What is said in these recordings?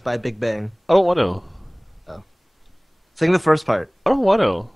by Big Bang. I don't want to. Oh. Sing the first part. I don't want to.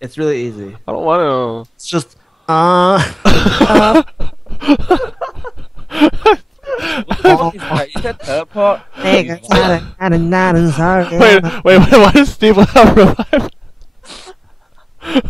It's really easy. I don't want to. It's just uh Is that third part? Nigga, I'm not sorry. to. Wait, wait, wait. Why does Steve have revive?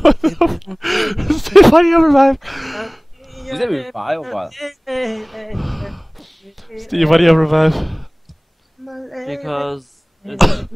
What the f- Steve, why do you have revive? Is it revive or what? Steve, why do you have revive? Because it's,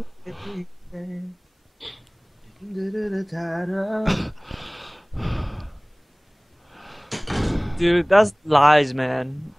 dude, that's lies, man.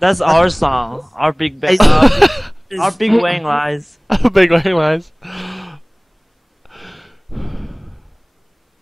That's our song, our big bang, our, our big wang lies. Big Bang Lies.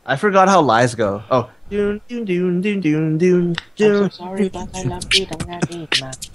I forgot how lies go. Oh. Doon, doon, doon, doon, doon, doon, doon. sorry, but I love you. Don't let me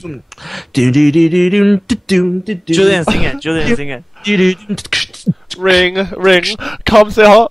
Doon, doon, doon, doon, doon, doon, doon, doon. Julian, sing it. Julian, sing it. Doon, doon, doon. Ring, ring. Come say hello.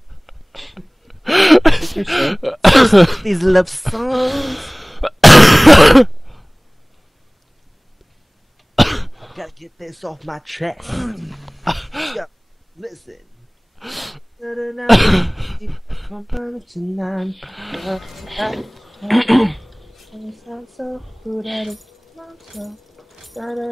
These love songs. Gotta get this off my chest. Yeah, listen. Do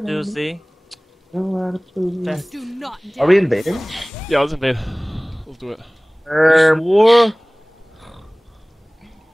you see? Do not Are we invading? Yeah, let's invade. Let's do it. Um, War.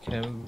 Welcome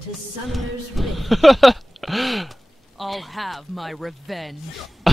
to Summoner's Rift. I'll have my revenge.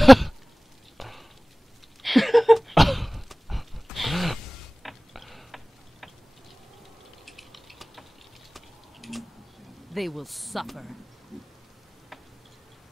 they will suffer.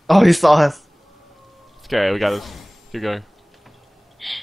oh, he saw us. Okay, we got this. Keep going.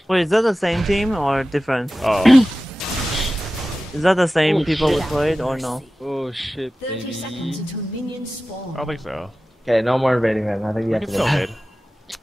Wait, is that the same team or different? Oh, Is that the same Oh, people we played or no? Oh shit, 30 baby. seconds until minions spawn. I don't think so. Okay, no more invading then. I think you We have can to still go. invade.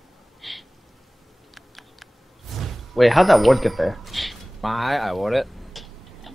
Wait, how'd that ward get there? My, I ward it.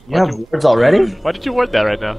You have wards already? Why did you ward that right now?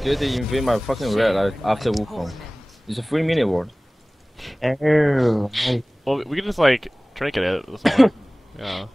Scared they invade my fucking red like after Wukong. It's a three minute ward. Oh. Well, we can just like drink it somewhere. yeah.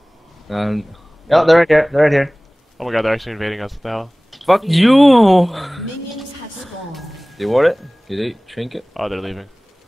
And Oh, they're right here. They're right here. Oh my god, they're actually invading us. What the hell? fuck you! Minions have spawned. They want it? Did they it? Oh, they're leaving.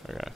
Okay.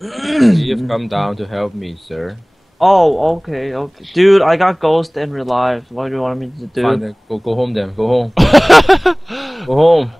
You have come down to help me, sir. Oh, okay, okay. Dude, I got ghost and revived. What do you want me to do? Fine, then go go home then. Go home. go home.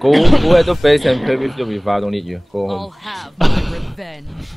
Go go at the base and play with the revive. Don't need you. Go I'll home. have my revenge.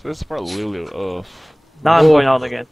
So this is for Lulu. Ugh. Now I'm going out again.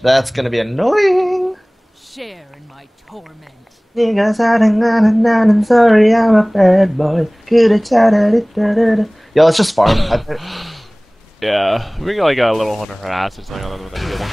That's gonna be annoying. Share in my torment. Niggas out and out and out and sorry I'm a bad boy. Good at da Yo, let's just farm. I Yeah, we can like a little hunter harass or something on them together.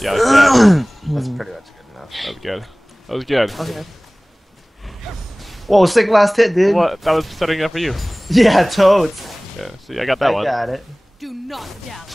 Yeah, that's, yeah, That's pretty much good enough. That was good. That was good. Okay. Whoa, sick last hit, dude. What? That was setting up for you. Yeah, toads. Yeah. See, I got that one. I one. got it. Do not dally.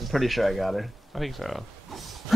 I'm pretty sure I got it. I think so.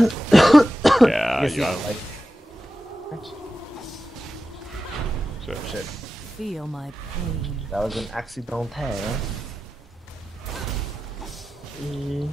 yeah, Guess you you got it. like, Shit. shit. Feel my pain. That was an accidental.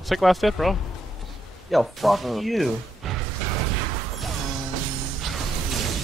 Sick last hit, bro. Yo, fuck you.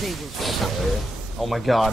They will. Oh my god.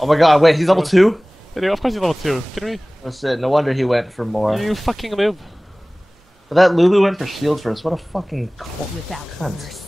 Oh my god, wait, he's level 2? Hey, dude, of course he's level 2. Kidding me? Oh shit, no wonder he went for more. You fucking noob. But that Lulu went for shield first. What a fucking cunt. mercy.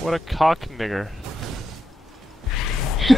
What a cock nigger.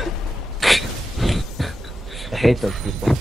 I hate those people.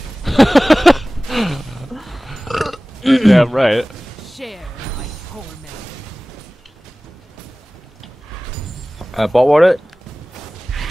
yeah, right. Share Uh, bot ward it.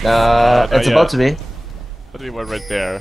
Uh, not it's yet. about to be. That'd be one right there.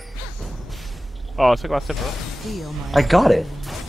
Oh, sick last hit, bro. I got it.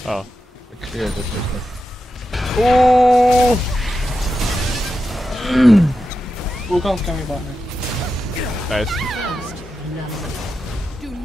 Oh. Clear the system. Oh, Wukong's coming bot now. nice.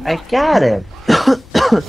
I got him.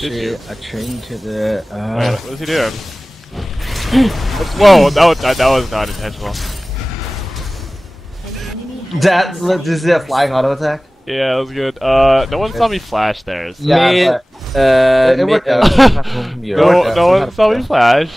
Did you? I changed the. Wait, Uh, what is he doing? Whoa, that was that, that was not intentional. That this is a flying auto attack. Yeah, that was good. Uh, no one saw me flash there. so- Yeah, me, but- uh, It- it worked uh, out. No, no one saw me flash.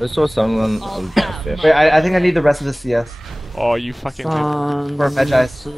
I saw someone. on the Wait, I, I think I need the rest of the CS. Oh, you fucking. Sun. For Mejai's.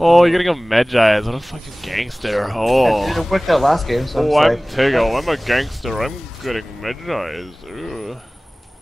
Oh, you're getting a Mejai's. What a fucking gangster. Oh. It worked out last game, so I'm Oh, I'm like, Tego. I'm a gangster. I'm getting Mejai's. Ugh.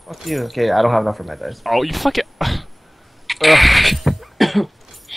Fuck you. Okay, I don't have enough for my dice. Oh, you fucking. Ugh.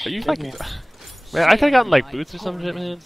Are you fucking. Man, I could've gotten like boots or some shit, man.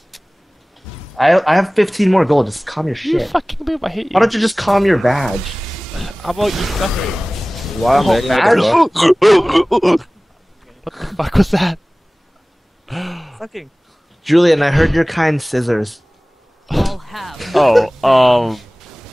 I I have 15 more gold. Just calm your shit. You shit. fucking babe, I hate you. Why don't you just calm your badge? How about you suffering? Why am I badge. What the fuck was that? Fucking. Julian, I heard your kind scissors. all have Oh, um,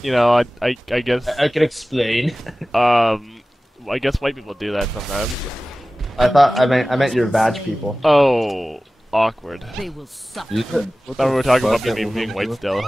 you know, I, I, I guess, I can explain. um, I guess white people do that sometimes. I thought I meant I meant your badge people. Oh, awkward. they will suffer. You I thought we were talking about me that being white do? still.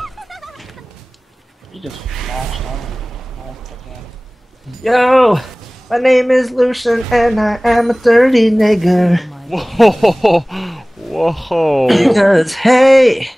You just flashed on him. Oh, okay. Yo, my name is Lucian and I am a dirty nigger. My Whoa, whoa. Because hey,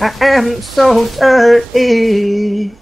I am so dirty.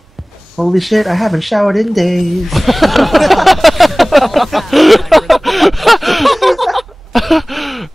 Holy shit, I haven't showered in days. all have my regret.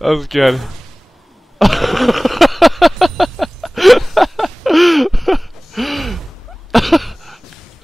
That was good.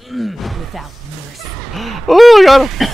without mercy. Oh, I got him.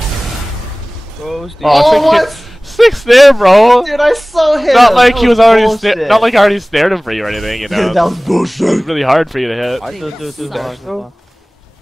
Close the- Oh, Oh, what? six, six there, bro. Dude, I saw him. Not like That he was already, sta- not like I already stared him for you or anything, you know. that was bullshit. It's really hard for you to hit. I They do do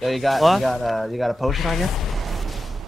Yo, you got What? you got uh you got a potion on you?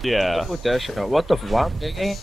Yeah. Put that shit. What the fuck? Again?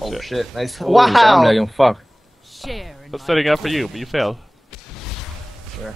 Oh Shit. shit, nice. Holy shit, I'm Wow. lagging. Fuck. Share in That's setting up for you, but you failed. Sure.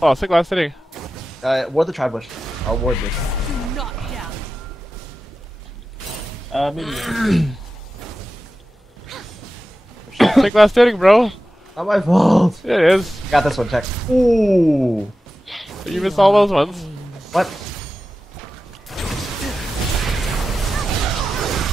Oh, sick last sitting. Uh, ward the tribush. I'll ward this. Do not doubt. Uh, maybe. Sick last sitting, bro. Not my fault. Yeah, it is. Got this one, check. Ooh. You missed all those ones. What?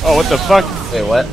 Oh, what the fuck? Wait, what?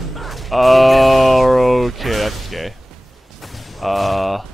Oh, okay, that's gay. Uh,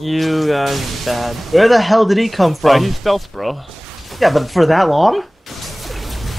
You guys bad. Where the hell did he come oh, from? he's stealth, bro. yeah, but for that long?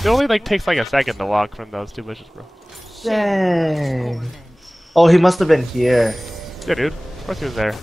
It only like takes like a second to walk from those two bushes, bro. Dang. Oh, he must have been here. Yeah, dude. Of course he was there.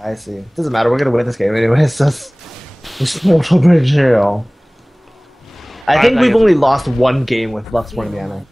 I see. Doesn't matter. We're gonna win this game anyway. It's just it's Mortal Bridge Hero. I I think think we've it's- only lost one game with Lux Morgana.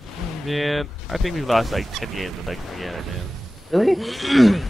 Man, I think we've lost like 10 games with like Rihanna, man. Really? Dude,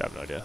I have no idea.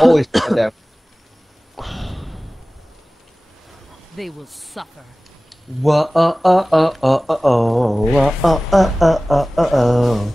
Always shit! Damn. They will suffer. Whoa, uh, uh, uh, uh, uh, oh, uh, uh, uh, uh, uh, uh, oh.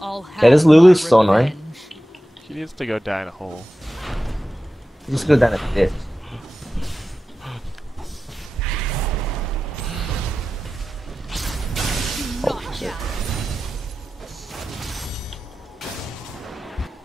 All have Yeah, this my Lulu's so annoying. revenge. He needs to go die in a hole. Just go down a ditch.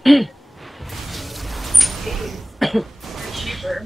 Do not doubt.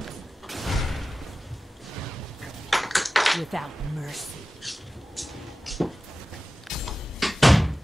Without mercy.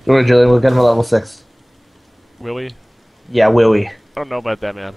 Don't worry, Julian. We'll get him a level six. Will we? Yeah, will we? I don't know about that, man.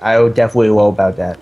I definitely will about that.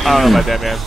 I don't know about that, man.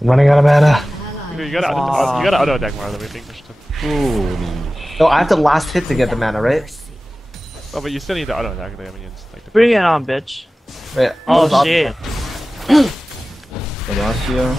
I'm running out of mana. You gotta, auto, you gotta auto attack more than we think, Christian. Holy No, I have to last hit to get the mana, right? Oh, but you still need to auto attack the minions. Like the Bring it on, bitch. Wait. Oh hold on. shit. Demacia.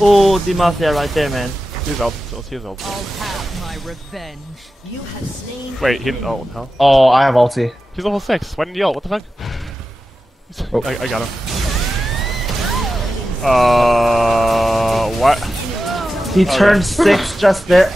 Oh, Demacia right there, man. He's ult. Still, he's ult. I'll have my revenge. You have slain Wait, he didn't ult, huh? Oh, I have ulti. He's level 6. Why didn't he ult? What the fuck? Oh. I, I got him. Uh, what? He turned six just there.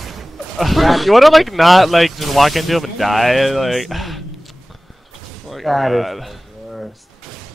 you wanna like not like just walk into him and die? Like, oh my That is god, the worst.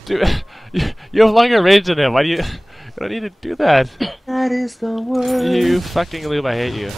dude, you, you have longer range than him. Why do you? You don't need to do that. That is the worst. You fucking loob, I hate you.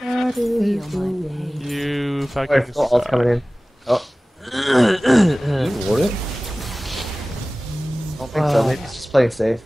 That Feel is my the worst. You oh, fucking. Wait, still ult suck. coming in. Oh, You ward it? I don't think so. Maybe he's just playing safe.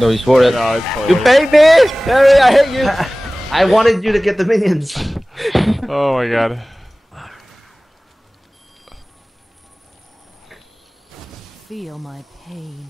No, he's warded. No, You paid me! Harry, I hate you! I wanted you to get the minions. Oh my god. Feel my pain.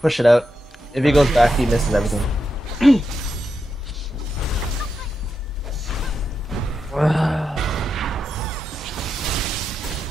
Push it out. If he goes back, he misses everything.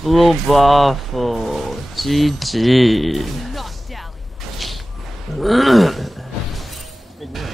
Blue buffalo, GG.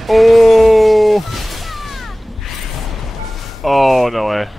Oh. Oh no way.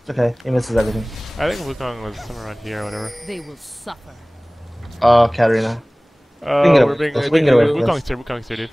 It's okay. He misses everything. I think Wukong was somewhere around here or whatever. They will suffer. Oh, Katarina. Oh, can get away we're with being. We can get away with this. Wukong's here. Wukong's here, dude.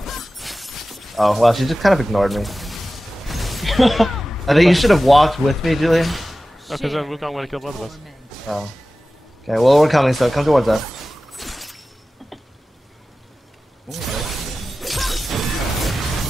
Oh, well, she just kind of ignored me. Oh, I think you should have walked with me, Julian. No, because then Wukong would have killed both of us. Oh. Okay, well, we're coming, so come towards us.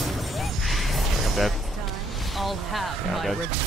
I'm dead. I'll have Yeah, my good. revenge.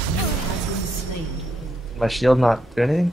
My shield not do anything?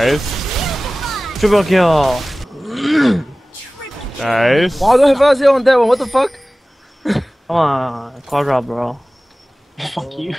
Nice. Triple kill. Nice. Why do I have Azir on that one? What the fuck? Come on, Quadra, bro. Fuck you.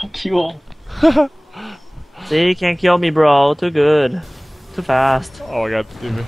Fuck you all. See, you can't kill me, bro. Too good. Too fast. Oh my god, stupid.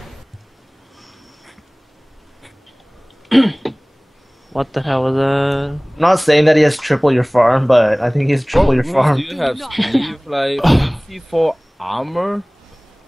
What the hell was that? I'm not saying that he has triple your farm, but I think he's triple your farm. do you have, Steve? Like, C4 armor?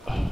Wait,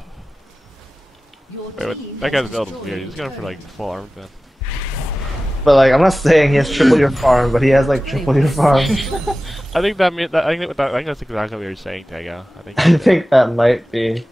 wait, that guy's build is weird. He's going for like full armor then. But like, I'm not saying he has triple your farm, but he has like triple your farm. I think that mean that I think that I think that's exactly what you're saying, Tago. I think. I think that might be.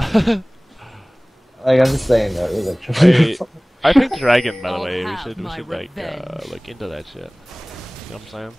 Like, I'm just saying that. He's like triple your Hey, farm. I think dragon, by the way. We should we should like uh, look into that shit. You know what I'm saying?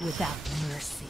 Without mercy.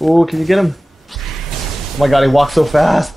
Ooh, can you get him? Oh my god, he walks so fast.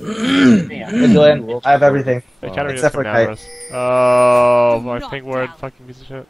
Hey, Julian, I have everything. They kind of Except for Kite. Um, oh, my Knocked pink ward, out. fucking piece of shit.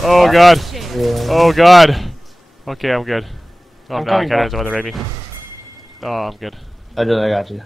Oh god. Oh god. Okay, I'm good. Oh I'm no, coming Katarina's back. about to raid me. Oh, I'm good. I did, I got you.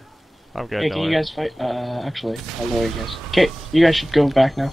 I'm good. Hey, no can you way. guys fight? Uh, actually, I'll lower you guys. Okay, you guys should go back now.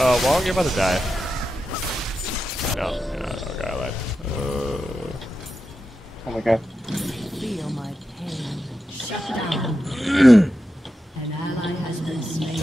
Uh, well, you're about to die. No, no, okay, I lied. Uh, Oh my god. Feel my pain. An ally has been slain.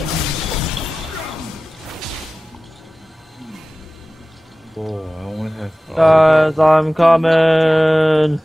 Oh, I want to have. Guys, I'm coming.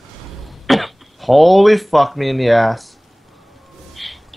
Holy fuck me in the ass.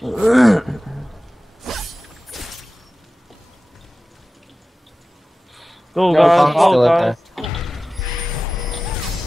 Go, No, guys. I'm Go, guys.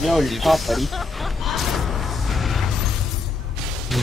Yo, you're top, buddy. there.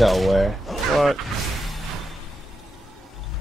No way. what?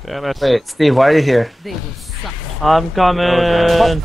Damn it. Wait, Steve, why are you here? They will suffer. I'm coming.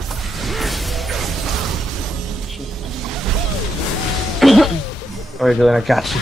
Alright, Julian, I got you.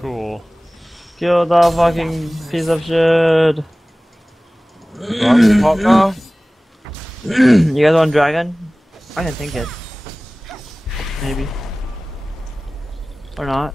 Cool. Kill that fucking piece of shit. Pop now? you guys want dragon? I can take it. Maybe. Or not.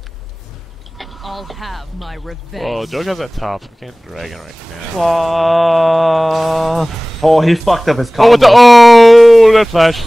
I'll have my revenge. Whoa, Joker's at top. I can't dragon right now. Whoa. Oh, he fucked up his Oh, combo. what the? Oh, that flash.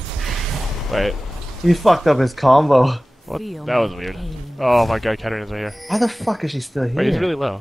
Wait, He fucked up his combo. What? Feel That was weird. pain. Oh my god, Katarina's right here. Why the fuck is she still here? Wait, he's really low.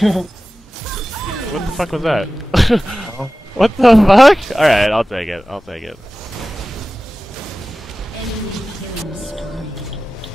what the fuck was that? what the fuck? Alright, I'll take it. I'll take it.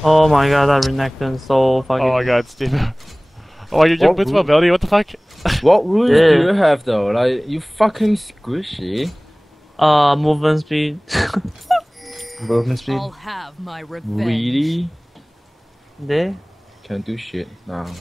Oh my god, that Renekton so fucking. Oh my god, Steve. Oh, you What jumped with rule? mobility? What the fuck? What rules Yeah. do you have though? Like you fucking squishy. Uh, movement speed. Movement speed. I'll have my revenge. Really? there. Can't do shit now.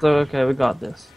So okay, we got this.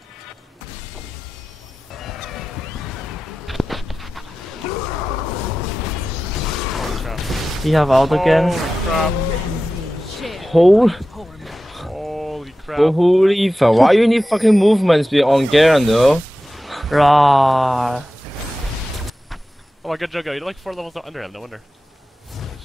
You have out again? Holy crap. Share Hold. Holy crap. Holy fuck! Why you need fucking movement speed on Garen though? Rah. Oh my god, Jogo, you're like four levels under him, no wonder.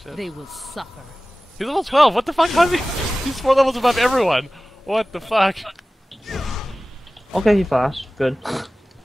Shit. They will suffer. He's level 12, what the fuck? How's he? He's four levels above everyone. What the fuck? Okay, he flashed. Good.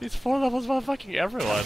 He's four levels above fucking everyone.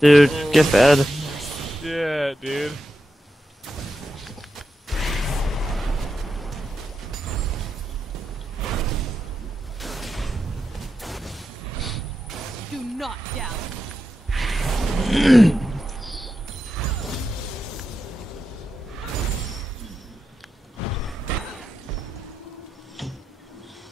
Dude, get fed. Yeah, dude.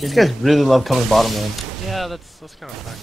These guys really love coming bottom lane. Yeah, that's that's kind of fun.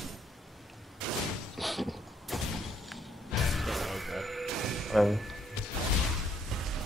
Whatever.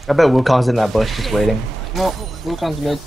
I bet Wukong's in that bush just waiting. No, Wukong's mid.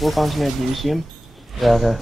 Wukong's mid, do you see him? Yeah, okay.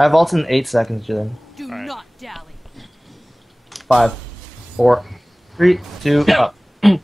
I have ult in 8 seconds, Julian. Do Alright. not dally. Five, four, three, two, up.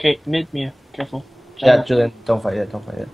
Okay, mid Mia, careful. Yeah, Jungle. Julian, don't fight yet, don't fight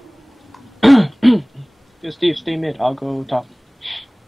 yet. Just Steve, stay mid. I'll go top.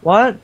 What?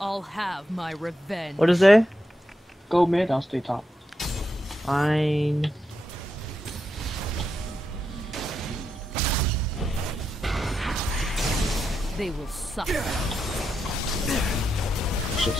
I'll have my revenge. What is it? Go mid, I'll stay top. Fine. They will suffer. Shit.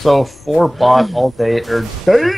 So, four bot all day, or day?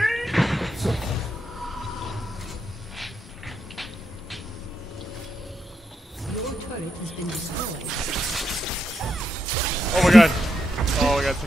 Your turret has been destroyed.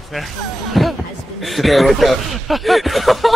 Oh my god, six there. It's okay, it worked out.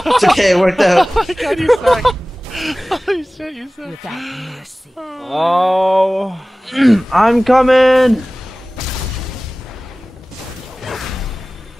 it's okay, it worked out. Oh my god, you suck. Oh, Holy shit, you suck. Without mercy. Oh. I'm coming!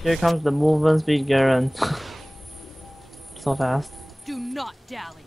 Here comes the movement speed Garen. so fast. Do not dally.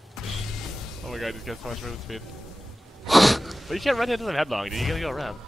Oh my god, he's got so much movement speed. but you can't run into them headlong, dude. You gotta go around.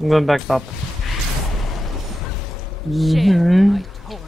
I'm going back up. Share my torment.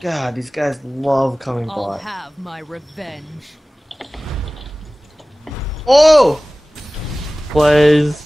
God, these guys love coming I'll bot. have my revenge. Oh! Plays.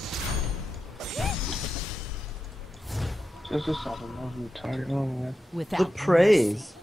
This is not a love retarded. Oh man. Without The praise.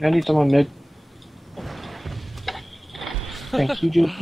I need someone mid. Thank you, Julie.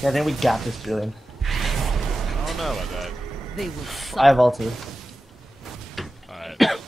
Yeah, I think we got this, Julian. I don't know about that. They will suffer. I have ulti. Alright.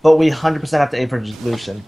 But we 100% have to aim for Lucian.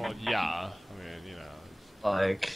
Well, yeah. I mean, you know. Like...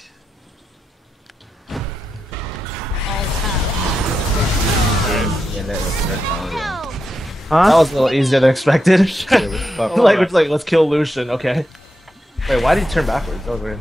can't let us turn down there. That Huh? was a little easier than expected. Yeah, what the fuck? like, it's like, let's kill Lucian. Okay. Wait, why did he turn backwards? That was weird.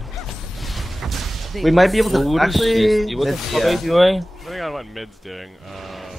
They We might be able to Holy actually. shit, what the let's- fuck are you yeah. doing? Depending on what mid's doing, uh,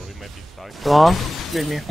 we might be fucked. 什么？ Read me.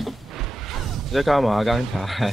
你在干嘛？刚才？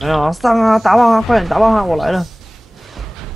没有啊，上啊，打爆他，快点打爆他，我来了。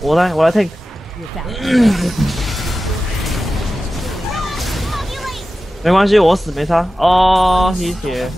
我来，我来 take。 没关系，我死没差哦，一铁。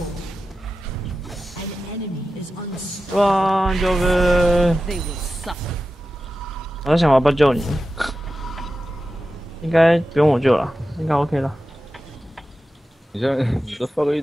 哇，就是！我在想我要不要救你，应该不用我救了，应该 OK 了。你这你这 fuck you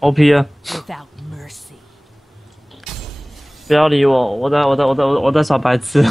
doing？OP 啊！不要理我，我在我在我在我在耍白痴。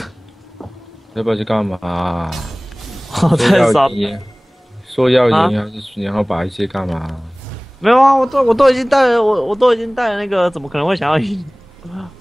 要不要去干嘛？我在耍。说要赢还是然后把一些干嘛？没有啊，我都我都已经带了，我我都已经带了那个，怎么可能会想要赢？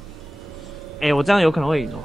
哎、我这样有可能会赢哦。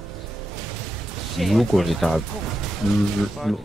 如果你打，如如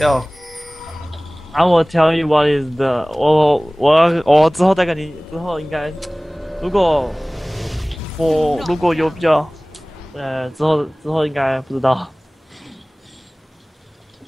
Yo, I will tell you what is the 我我我之后再跟你之后应该，如果我如果有比较，呃之后之后应该不知道。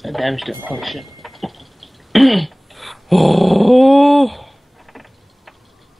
Damage didn't. Oh shit. 哦，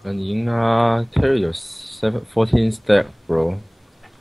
能赢啊！Terry 有 seven fourteen stack bro，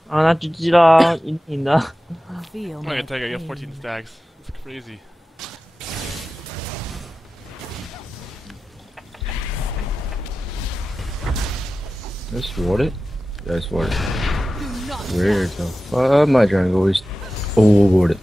啊，那 GG 啦，赢赢的。I'm my gonna take it, you have 14 pain. stacks. It's crazy. Let's roll it. Do what. Weird the fuck my jungle is overboard.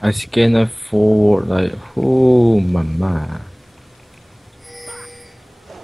I scan it forward like oh mama.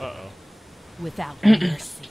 Uh oh. without mercy.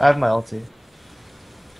I have my ulti.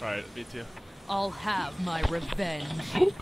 Alright, me too. I'll have my revenge.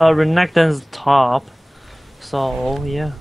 Uh, Renekton's top. So yeah.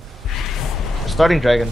Starting dragon.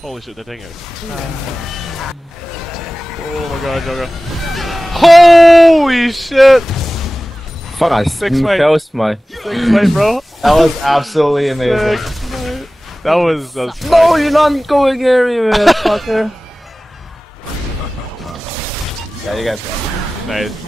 Holy shit, they're taking it. Oh my god, Jogo. Holy shit! Fuck I Six white. spells my Six play, bro. That was absolutely amazing. Six play. That was, that was No you're not going anywhere fucker. Yeah, you guys got it. nice.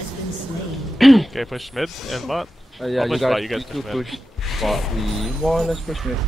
Has been slain. Okay, push mid and bot. Uh, yeah, I'll you push guys, bot, you guys you two push push bot. We want let's push mid.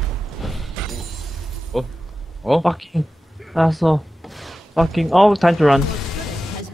Oh, oh, Fucking asshole. Fucking oh time to run.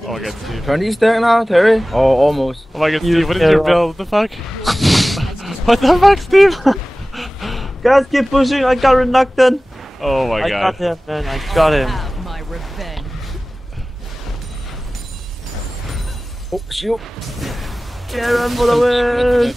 Oh my god, Steve. twenty stack now, Terry. Oh, almost. Oh my god, You Steve, what is your build? What the fuck? what the fuck, Steve? Guys keep pushing, I got Renekton. Oh my I got him man, I got him. Have my revenge. Oh, shoot. Yeah, run for the win.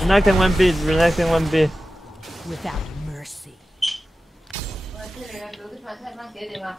Renekton 1B, Renekton 1B. Without mercy.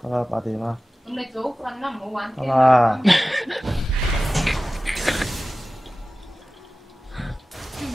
好了，八点了。咁你早瞓啦，唔好玩好啦，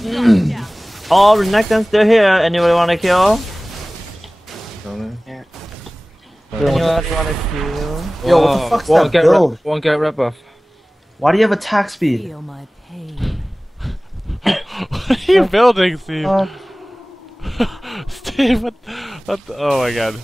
Do not doubt. Oh, Renekton's still here. Anybody wanna kill? Yeah. Anybody wanna kill? Yo, what the fuck's one that get build? Rep, one get red buff. Why do you have a attack speed? Feel my pain. what are you building, Steve? Uh, Steve, what, what the, oh my god.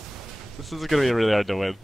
This is gonna be really hard to win.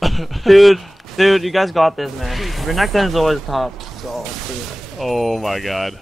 Dude, dude, you guys got this, man. Renekton is always top. So, dude. Oh my god.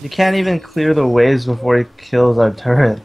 you can't even clear the waves before he kills our turret.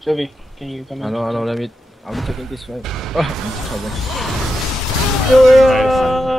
Jovi, can you come in? I know, I know. Let me. I'm taking this way.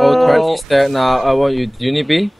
Oh, 20 stack now. I want you. Do you need B?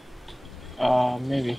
Uh, maybe.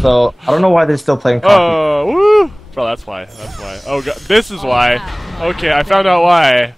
So I don't know why they're still playing copy. Oh, woo! Bro, that's why. That's why. Oh god, this is why. Okay, I found out why.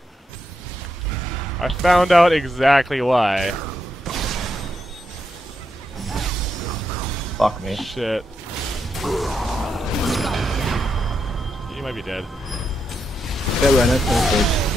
I found out exactly why. Fuck me. Shit. You might be dead. Get red. Let's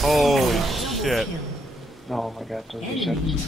Holy shit. Oh my god, those resets.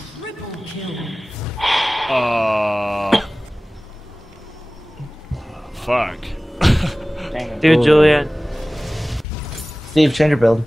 Uh. Fuck. Dang it. Dude, Julian, Steve, change your build.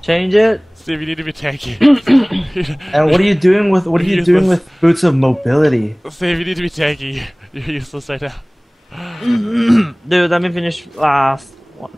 change it. Steve, you need to be tanky. And what are you doing with what are you doing with boots of mobility? Steve, you need to be tanky. You're useless right now. Dude, let me finish last one.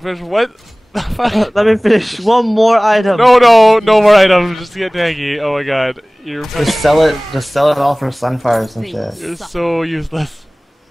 Finish what? The fuck? Let me finish one more item. No, no, no more items. Just get tanky. Oh my god, you're fucking, Just sell it. Just sell it all for Sunfire or some shit. you're so useless.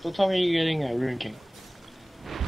Don't tell me you're getting a Rune King.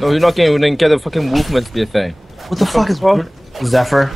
No, you're not getting. We didn't get the fucking movement to be a thing. What the fuck is wrong? Zephyr?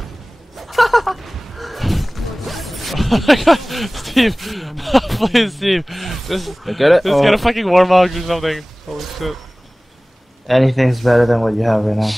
Oh my god, Steve, please, Steve, just, You get it? just Oh. get a fucking Warmog or something. Holy shit. Anything's better than what you have right now.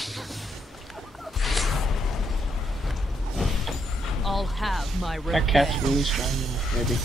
I'll have my That cat's really strong, maybe.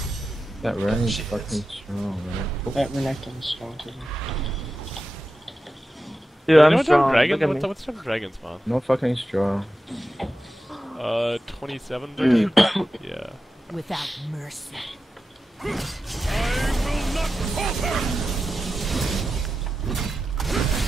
That Ren is fucking strong, man. That Renekton is strong too. Dude, You I'm know strong. Dragon? Look at What's, me. what's time Dragon spawn? No fucking strong. Uh, 27 Dragon? yeah. Without mercy.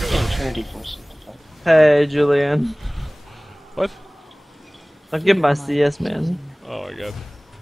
Yeah, Trinity Force. what the fuck. Hey, Julian. What? Don't get my CS, man. Oh my god.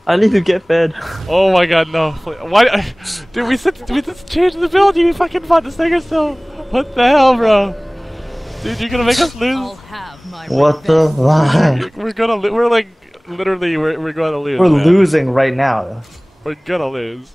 I need to get fed. Oh my god, no. Please. Why? Dude, we said we just changed the build. You fucking fought this thing still. What the hell, bro? Dude, you're gonna make us lose. What the revenge. lie? We're gonna. Lo- we're like literally. We're we're gonna lose. We're man. losing right now. We're gonna lose.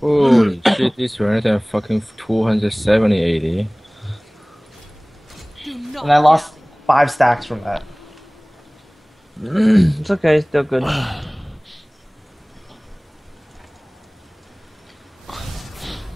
Holy shit, this Renekton fucking 270 80. And I lost dally. Five stacks from that. It's okay, still good.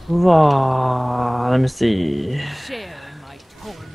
Wow, let me see. Share my torment.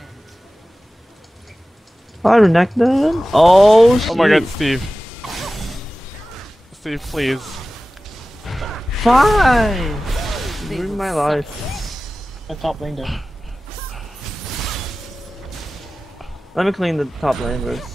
Hi, Renekton. Oh, shit. Oh my god, Steve. Steve, please. Fine. They Ruin my life. I top lane down. Let me clean the top lane first.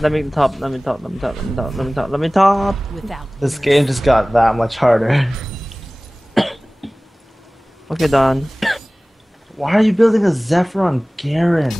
Let me top, let me top, let me top, let me top, let me top, let me top. Without This game just got that much harder. Okay, done. Why are you building a Zephyr on Garen?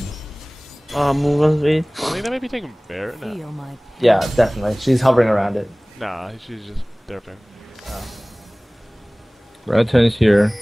Uh, move on, please. I think that might be taking Bear. No. Feel my pain. Yeah, definitely. She's hovering around it. Nah, she's just derping. Renekton's here.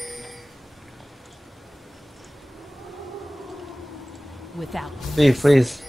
Without Steve, please.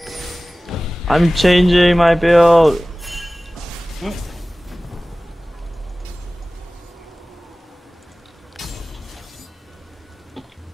I'm changing my build.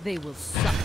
they will suck.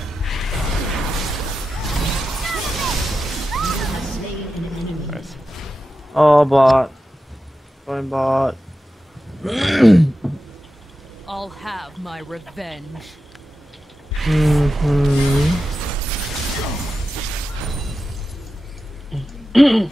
Nice. Oh, bot. Going bot. I'll have my revenge. hmm You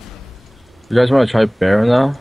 guys wanna try Baron now?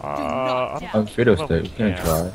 Uh, I don't- I'm Fiddle Well, Stick, we can yeah. try.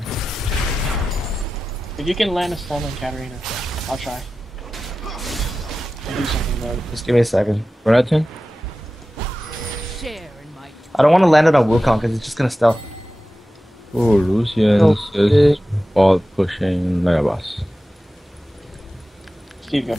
If you can land a stun on Katarina, I'll try. I'll do something about it. Just give me a second. Renekton? Share in I don't want to land it on Wukong because it's just gonna stealth. Oh, Lucian is all pushing Megaboss. Steve got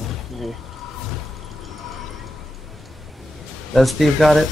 it. Does Steve got it?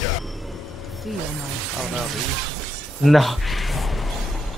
Oh no. No.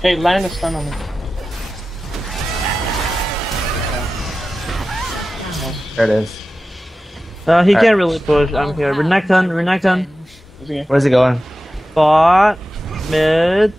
Hey, land a stun on him. There it is. Uh, he Alright. can't really push. I'm here. have Renekton, my Renekton. revenge. It's okay. Where's he going? Bot. Mid.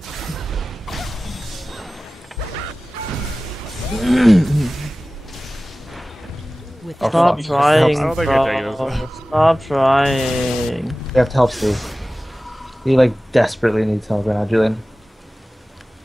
Without Stop oh, trying, I don't think I take this. Stop trying. You have to help Steve. He like desperately needs help right now, Julian.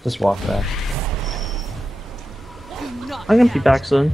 Just walk back. I'm gonna be back soon.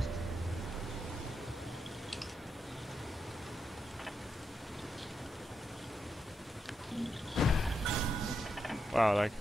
Wow, like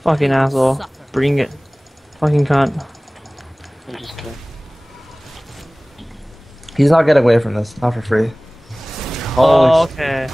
Fucking asshole. Bring it. Fucking cunt. They just kill. He's not getting away from this. Not for free. Oh, Holy okay.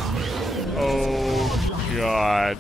Oh god.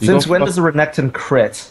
You Since when does a Renekton crit?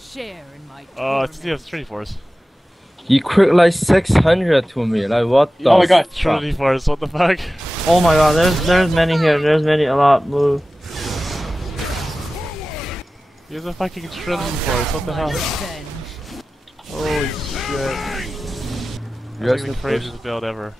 Share in my Uh, it's, yeah, it's Trinity Force. He crit like 600 to me. Like what the Oh my god. fuck? Trinity Force, what the fuck? Oh my god, there's there's many here. There's many a lot. Move. He's a fucking Trinity Force, what the hell? revenge. Holy shit. You That's guys the craziest build ever.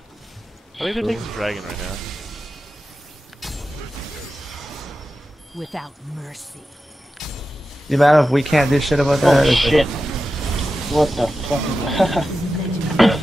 I think they're taking the dragon right now. Without mercy. The amount of we can't do shit about that. Oh is- shit. What the fuck is that?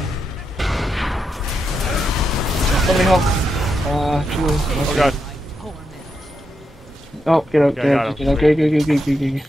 Somebody help. Uh, Julie. Oh god. Oh, get out, Yeah, get got out, him. get out, get out, get out, get out, get out, get out.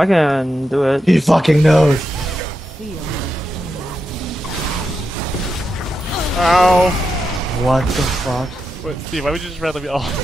I can do it. He fucking knows. Ow! What the fuck? Wait, Steve, why would you just rather be all?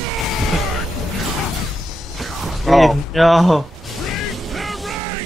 Oh no.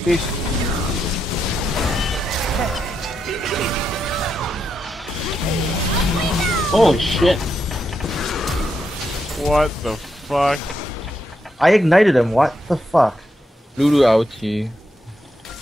Peace. Holy shit. What the fuck? I ignited him. What the fuck? Lulu LT.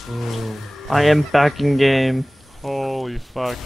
Hmm. I am back in game. Holy fuck.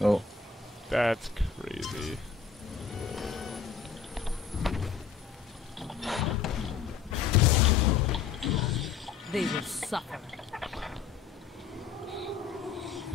Oh. That's crazy. They will suffer.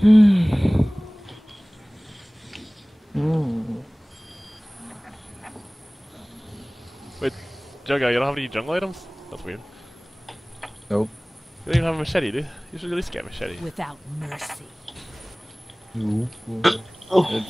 Hmm. Wait, Jogo, you don't have any jungle items? That's weird. Nope. You don't even have a machete, dude. You should at least get a machete. Without mercy. Blue oh.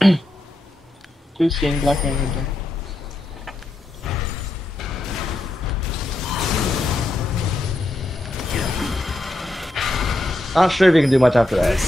skin, black ranger. Not sure if you can do much after that.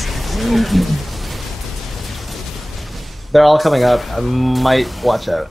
They're all coming up. I might watch out.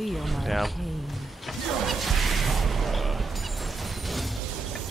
Feel my Damn. pain.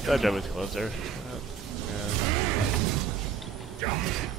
That job is closer. Uh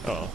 oh.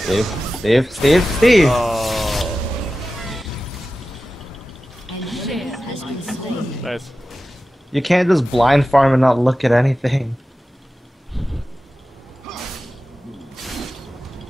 Steve, Steve, Steve, Steve. Oh, An enemy has been slain. nice. You can't just blind farm and not look at anything.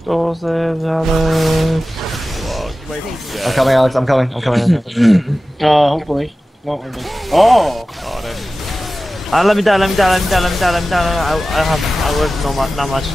Go save Alex. Well, you might be I'm coming, Alex. I'm coming. I'm coming. Uh, hopefully. No, we're good. Oh! Oh, nice. Ah, let me die, let me die, let me die, let me die, let me die. I, I have, I work no much, not much.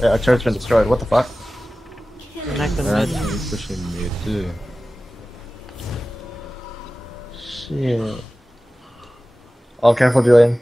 yeah, our turret's been destroyed. What the fuck? Connect them That's mid. me pushing me too. Shit. Oh, careful, Julian.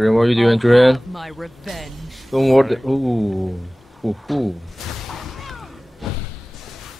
Julian, what are you doing, Julian? My revenge. Don't worry. Ooh. Ooh. Ooh.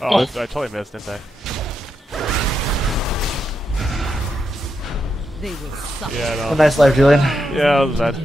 Oh, I totally missed, didn't I? They will suffer. Yeah, Have a nice life, Julian. Yeah, that was bad.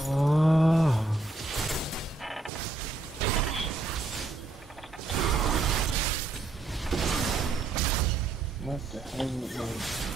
Oh. What the hell is it doing?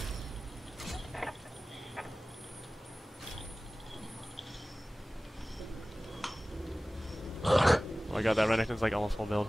Oh my god, that Renekton's like almost full build.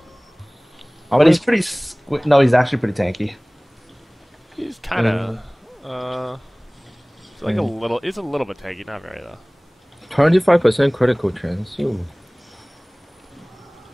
But he's pretty. Squ- no, he's actually pretty tanky. He's kind of, uh, he's like a little. He's a little bit tanky, not very though. 25% critical chance. Ooh.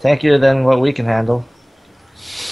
Tankier than what we can handle.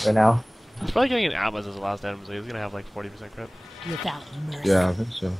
Right now. He's probably getting an Atlas as his last item, so he's gonna have like 40% crit. Without mercy. Yeah, I think so.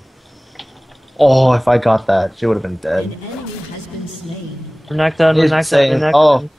Oh, if I got that, she would have been An dead. enemy has been slain. Renekton, He's Renekton, saying, Renekton. oh,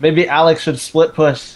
maybe Alex should split push.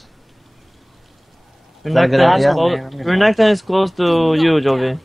that a good Renekton, idea? is close, Man, I'm gonna- Renekton is close to you, Jovi.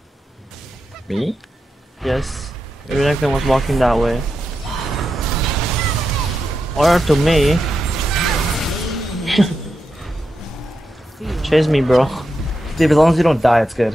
Me? Yes. Renekton was walking that way. Or to me. Chase me, bro. Steve, as long as you don't die, it's good.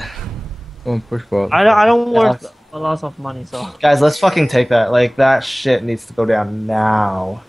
Come on, push bot. I don't, I don't Yeah. worth a lot of money, so. Guys, let's fucking take that. Like, that shit needs to go down now.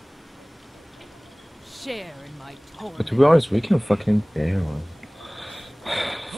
share in my But to torment. be honest, we can fucking Baron.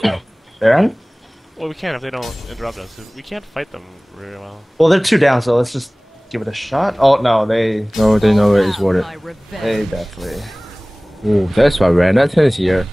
Baron? Well, we can't if they don't interrupt us. We can't fight them very well. Well, they're two down, so let's just give it a shot. Oh, no, they... No, they know it is Have worth my it. They definitely... Oh, that's why Renata is here.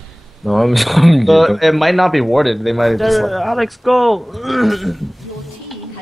No, I'm. I'm So it might not be warded. They might have just like... Alex, go!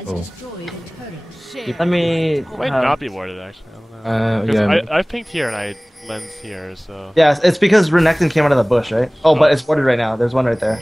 Your team has Oh. destroyed a turret. Share Let me. It might have- not be warded actually. I don't know. Uh, 'Cause yeah. I, I've pinged here and I lens here, so. Yeah, it's because Renekton came out of the bush, right? Oh, but it's warded right now. There's one right there.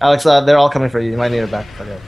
Alex, uh, they're all coming for you. You might need a back. Okay.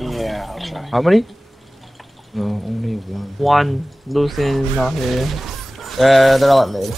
Yeah, I'll try. How many? No, only one. One. Lucian is not here. Uh, they're all at mid.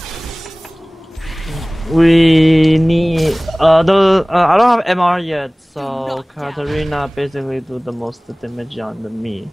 We need. Uh, the, uh, I don't have MR yet, so not Katarina basically do the most damage on the me.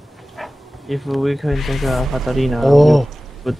If we can take uh, Katarina, Oh. good.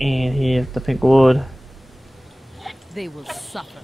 And here's the pink wood. They will suffer.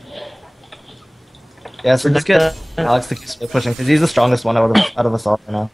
Yeah, so just get Alex to keep pushing because he's the strongest one out of out of us all right now,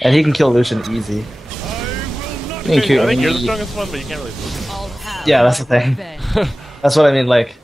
and he can kill Lucian easy. Thank you. I think you're the strongest one, but you can't really. Yeah, that's the thing. That's what I mean. Like,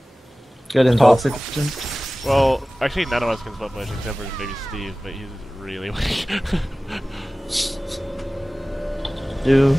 good in both situations. Well, actually, none of us can split push except for maybe Steve, but he's really weak. Dude.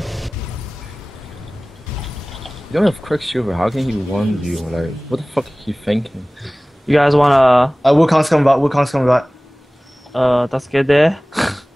You don't have Quicksilver. How can he warn you? Like, what the fuck is he thinking? you guys wanna Uh, Wukong's coming back. Wukong's coming back. uh let's get there?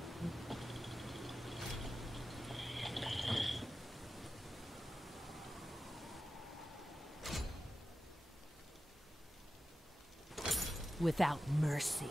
Without mercy.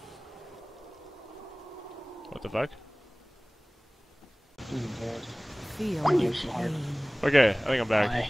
what the fuck? Good. Feel Thank my you, sweetheart. pain. Okay, I think I'm back. Why?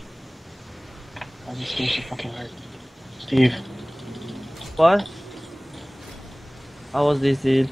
Why this game so fucking hard? Steve. What? I was DC'd.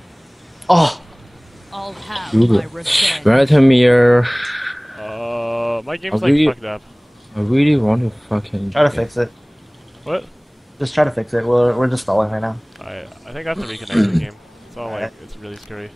Oh, I'll have Do my revenge. Vladimir. Uh, my game's Are like we- fucked up. I really want to fucking. try to fix it. What? Just try to fix it. We're we're just stalling right now. I I think I have to reconnect the game. It's all like it's really scary.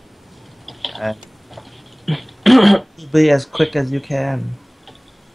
Be as quick as you can.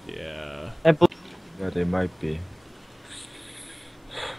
Yeah. Yeah, they might be.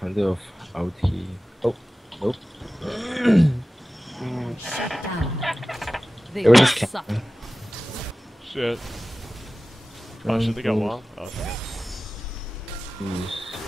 A little out here. Oh, nope. Down. They They were just suffer. Shit. Oh shit, they got mm-hmm. wall. Oh, okay.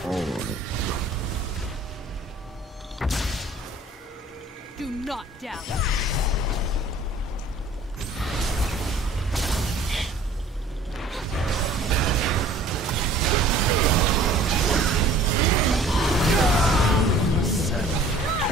Oh, Do not doubt.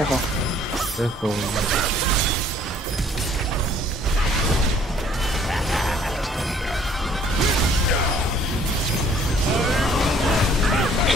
careful. careful.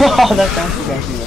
oh, that bounces back to you.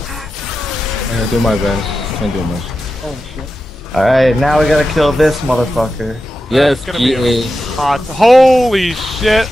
I gotta do my best. Can't do much. Oh shit. All right, now we gotta kill this motherfucker. Yes, it's gonna be GA. Hot. Holy shit!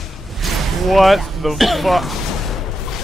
What the fuck?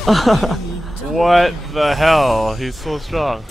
what the hell? He's so strong.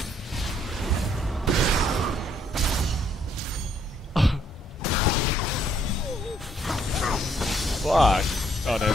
Fuck. Oh, no.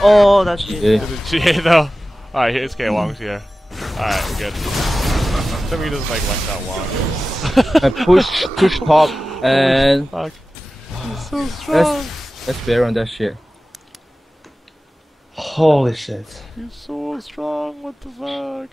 Oh, that's it. GA. Is it GA though? Alright, here's K Wong's here. Alright, we're good. Somebody doesn't like one shot Wong. I push, push top, and Fuck. He's so strong. let's Baron that shit. Holy shit! He's so strong. What the fuck?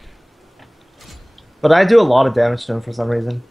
But I do a lot of damage to him for some reason.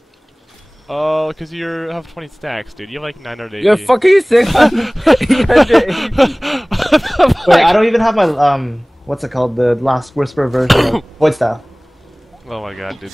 Oh, because you have 20 stacks, dude. You have like 900 You're fucking sick. Wait, I don't even have my um, what's it called? The last whisper version of Void Staff. Oh my god, dude.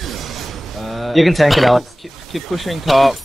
Uh, You can tank it, Alex. keep, keep pushing top.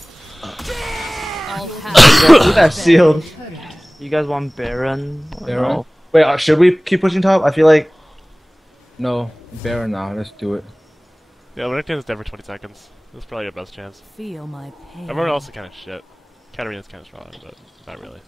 I'll have Do that shield. You guys want Baron? Baron? no? Wait, uh, should we keep pushing top? I feel like No, Baron now. Let's do it. Yeah, Renekton's dead for 20 seconds. That's probably your best chance. feel my pain. Everyone else is kind of shit. Katarina's kind of strong, but not really.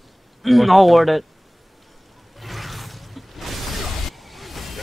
Not worth it.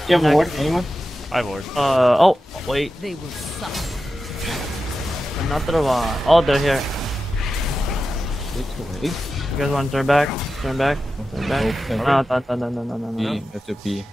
Do you have a ward? Anyone? I board. Uh oh wait They will suffer. another one. Oh they're here. It's. You guys want to turn back? Turn back? Turn back? Okay. No no no no no no no no B, that's a B.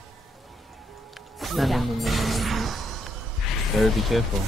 no no no no no. Very be careful.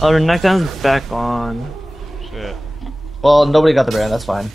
Oh Renekton's back on. Shit. Well, nobody got the brand. That's fine.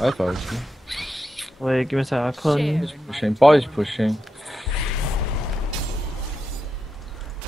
I thought you. Wait, give me a sec. I couldn't. Share Pushing. Boy is pushing.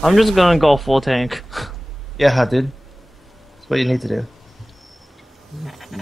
I'm just gonna go full tank. Yeah, dude. That's what you need to do.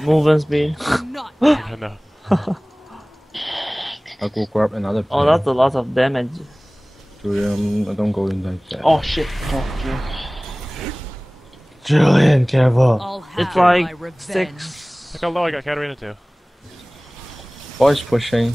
Movement speed. not I know. I'll go grab another Oh, that's a lot of damage. Julian, I don't go in like that. Oh shit. Oh, yeah. Julian, careful. It's like six. Look how low I got Katarina to. Boy is pushing.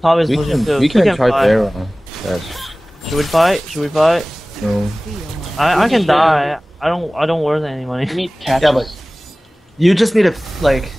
Top is We pushing can, too. we can try fight. there. Uh, that's Should we fight? Should we fight? no. I I can die. I don't I don't worth any We money. need catches. Yeah, but you just need to like.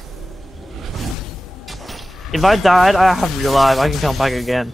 If I died, I have revive. I can come back again.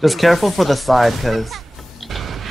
Just careful for the side, cause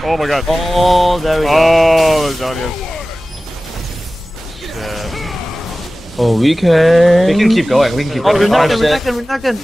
Oh my god. Oh, there we go. Oh, the Zhonya's. Shit. Oh, we can. we can keep going. We can keep Oh, going. Renekton, Oh, shit. Renekton,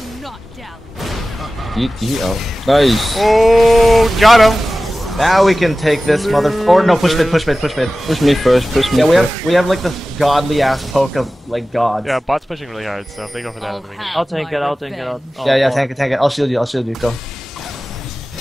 Renekton. Not down. Eat, eat out. Nice. Oh, got him. Now we can take this mother. Or no, push mid, push mid, push mid. Push me first. Push me Yeah, we first. have we have like the godly ass poke of like gods. Yeah, bot's pushing really hard, so if they go for that, I'll then we can. I'll tank it. I'll tank it. I'll, revenge. oh, yeah, yeah. oh. Tank it, tank it. I'll shield you. I'll shield you. Go.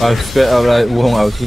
I spit out like Wukong ulti.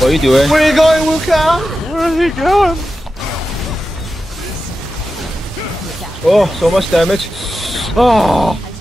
What are you doing? Where are you going, Wukong? are you going? Oh, so much damage. Oh.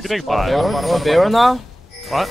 We can take five. Baron? Want Baron now? What?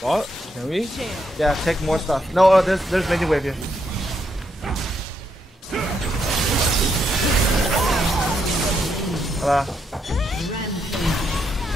What? Can we? Yeah, take more stuff. No, uh, there's there's minion wave here. Hello.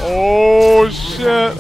Oh shit.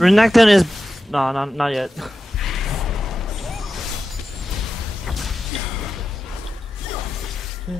Renekton is no, not not yet.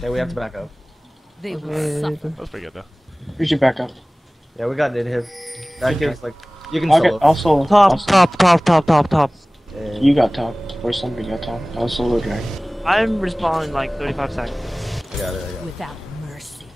Yeah, we have to back up. They will suffer. That's pretty good though. Where's your backup? Yeah, we got Nidhiv. That gives like you can I'll solo. get, Top, I'll top, top, top, top, top. Yeah, yeah, You got top. Or somebody got top. I'll solo drag. I'm respawning like 35 seconds. I got it. I got it. Without mercy.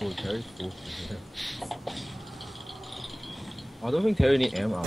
Oh, Terry's full. Oh, I don't think Terry need ammo.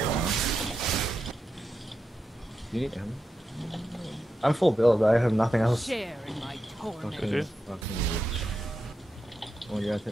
You need ammo? I'm full build. I have nothing else. Share in my torment. Fucking, Okay. fucking rich. Oh, yeah. Te-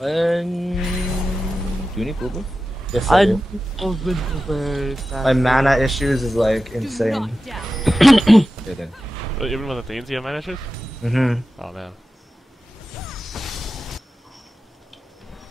and do you need boo Yes, I I do. My mana issues is like insane. not down. Yeah, then. Even with the themes, you have mana issues? Mm-hmm. Oh man.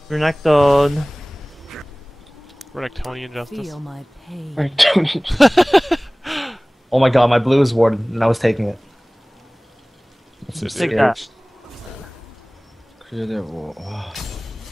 Renekton. Renekton justice. Feel my pain. Right, Tony. Oh my god, my blue is warded, and I was taking it. Stick that. Clear that wall. Wow.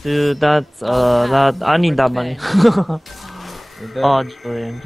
Dude, that's uh, that I need that money. Oh, Julian.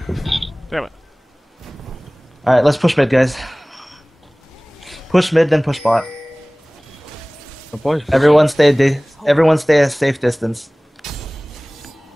Damn it. All right, let's push mid, guys. Push mid, then push bot. the boys Everyone stay. Di- everyone stay a safe distance.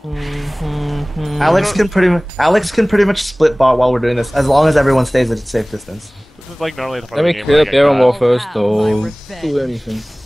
Alex can pretty. mu- Alex can pretty much split bot while we're doing this, as long as everyone stays at a safe distance. This is like normally the part Let of me the game clear where I get Baron caught. wall first, though. my Do revenge. anything.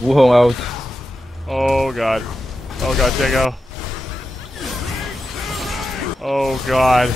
Wukong out. Oh god. Oh god, Diego. Oh god.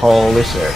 Holy shit!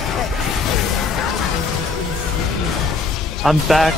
I'm back.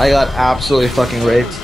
I got absolutely fucking raped.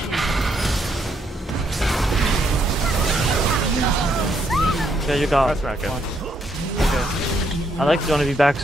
Yeah, you got. That's not good. Alex, you wanna be back?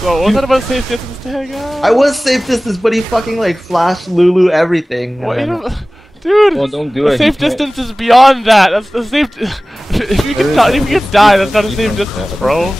So, what was that about safe distance to hang out? I was safe distance, but he fucking like flashed Lulu everything. What, you and- don't- Dude, Oh, don't do the it. safe You can't- distance is beyond that. That's the safe. if you can die, if you can die, that's not a safe can't distance, bro.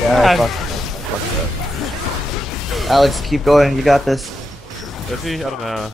yeah, I God. fucked- I fucked up. Alex, keep going. You got this. Is he? I don't know.